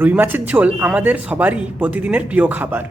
রুই মাছের ঝোল আমাদের সবারই প্রতিদিনের প্রিয় খাবার।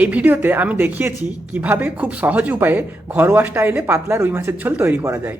এই ভিডিওতে আমি দেখিয়েছি কীভাবে খুব সহজ উপায়ে ঘরোয়া স্টাইলে পাতলা রুই মাছের ঝোল তৈরি করা যায়।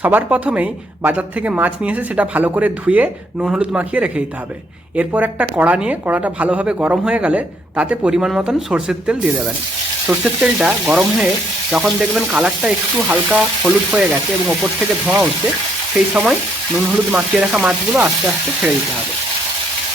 সবার প্রথমেই বাজার থেকে মাছ নিয়ে এসে সেটা ভালো করে ধুয়ে নুন হলুদ মাখিয়ে রেখে দিতে হবে। এরপর একটা কড়া নিয়ে কড়াটা ভালোভাবে গরম হয়ে গেলে তাতে পরিমাণ মতন সর্ষের তেল দিয়ে দেবেন। সর্ষের তেলটা গরম হয়ে যখন দেখবেন কালারটা একটু হালকা হলুদ হয়ে গেছে এবং ওপর থেকে ধোঁয়া উঠছে, সেই সময় নুন হলুদ মাখিয়ে রাখা মাছগুলো আস্তে আস্তে ছেড়ে দিতে হবে।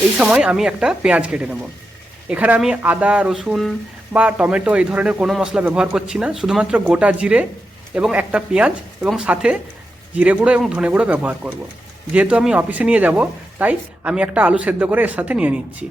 এই সময় আমি একটা পেঁয়াজ কেটে নেব। এখানে আমি আদা, রসুন বা টমেটো এই ধরনের কোনো মশলা ব্যবহার করছি না। শুধুমাত্র গোটা জিরে এবং একটা পেঁয়াজ এবং সাথে জিরে গুঁড়ো এবং ধনে গুঁড়ো ব্যবহার করব। যেহেতু আমি অফিসে নিয়ে যাব, তাই আমি একটা আলু সেদ্ধ করে এর সাথে নিয়ে নিচ্ছি।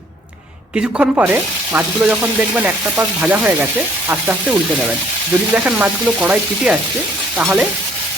কিছুক্ষণ পরে মাছগুলো যখন দেখবেন একটা পাশ ভাজা হয়ে গেছে, আস্তে আস্তে উল্টে দেবেন। যদি দেখেন মাছগুলো কড়াই পিটে আসছে, তাহলে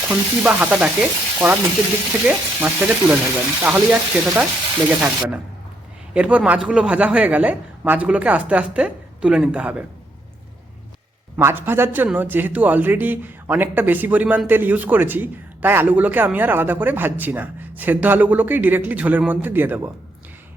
খুন্তি বা হাতাটাকে কড়ার নিচের দিক থেকে মাছটাকে তুলে ধরবেন। তাহলেই আর সেটাটা লেগে থাকবে না। এরপর মাছগুলো ভাজা হয়ে গেলে মাছগুলোকে আস্তে আস্তে তুলে নিতে হবে। মাছ ভাজার জন্য যেহেতু অলরেডি অনেকটা বেশি পরিমাণ তেল ইউজ করেছি, তাই আলুগুলোকে আমি আর আলাদা করে ভাজছি না। সেদ্ধ আলুগুলোকেই ডিরেক্টলি ঝোলের মধ্যে দিয়ে দেবো।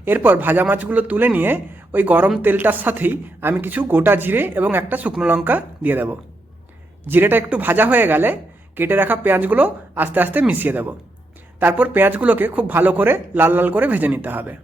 এরপর ভাজা মাছগুলো তুলে নিয়ে ওই গরম তেলটার সাথেই আমি কিছু গোটা জিরে এবং একটা শুকনো লঙ্কা দিয়ে দেবো। জিরেটা একটু ভাজা হয়ে গেলে কেটে রাখা পেঁয়াজগুলো আস্তে আস্তে মিশিয়ে দেবো। তারপর পেঁয়াজগুলোকে খুব ভালো করে লাল লাল করে ভেজে নিতে হবে।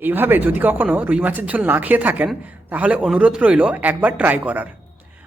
এইভাবে যদি কখনও রুই মাছের ঝোল না খেয়ে থাকেন, তাহলে অনুরোধ রইল একবার ট্রাই করার।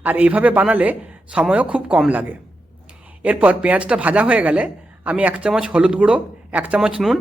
আর এইভাবে বানালে সময়ও খুব কম লাগে। এরপর পেঁয়াজটা ভাজা হয়ে গেলে আমি এক চামচ হলুদ গুঁড়ো, এক চামচ নুন,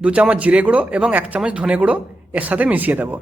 দু চামচ জিরে গুঁড়ো এবং এক চামচ ধনে গুঁড়ো এর সাথে মিশিয়ে দেবো।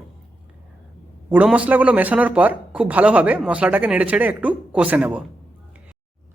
গুঁড়ো মশলাগুলো মেশানোর পর খুব ভালোভাবে মশলাটাকে নেড়ে ছেড়ে একটু কষে নেব।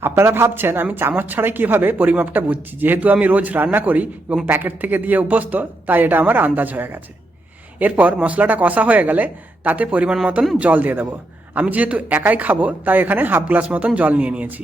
আপনারা ভাবছেন আমি চামচ ছাড়াই কীভাবে পরিমাপটা বুঝছি? যেহেতু আমি রোজ রান্না করি এবং প্যাকেট থেকে দিয়ে অভ্যস্ত তাই এটা আমার আন্দাজ হয়ে গেছে। এরপর মশলাটা কষা হয়ে গেলে তাতে পরিমাণ মতন জল দিয়ে দেবো। আমি যেহেতু একাই খাব, তাই এখানে হাফ গ্লাস মতন জল নিয়ে নিয়েছি।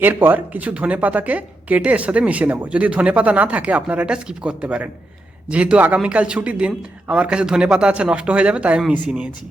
এরপর কিছু ধনে পাতাকে কেটে এর সাথে মিশিয়ে নেব। যদি ধনে পাতা না থাকে, আপনারা এটা স্কিপ করতে পারেন। যেহেতু আগামীকাল ছুটির দিন, আমার কাছে ধনে পাতা আছে নষ্ট হয়ে যাবে, তাই আমি মিশিয়ে নিয়েছি।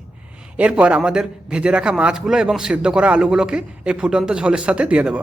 এরপর আমাদের ভেজে রাখা মাছগুলো এবং সেদ্ধ করা আলুগুলোকে এই ফুটন্ত ঝোলের সাথে দিয়ে দেবো।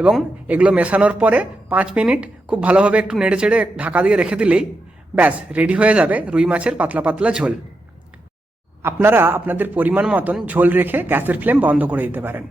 এবং এগুলো মেশানোর পরে পাঁচ মিনিট খুব ভালোভাবে একটু নেড়ে চেড়ে ঢাকা দিয়ে রেখে দিলেই ব্যাস রেডি হয়ে যাবে রুই মাছের পাতলা পাতলা ঝোল। আপনারা আপনাদের পরিমাণ মতন ঝোল রেখে গ্যাসের ফ্লেম বন্ধ করে দিতে পারেন।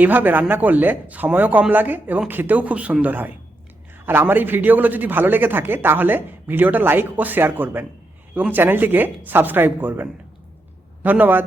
এইভাবে রান্না করলে সময়ও কম লাগে এবং খেতেও খুব সুন্দর হয়। আর আমার এই ভিডিওগুলো যদি ভালো লেগে থাকে তাহলে ভিডিওটা লাইক ও শেয়ার করবেন এবং চ্যানেলটিকে সাবস্ক্রাইব করবেন। ধন্যবাদ।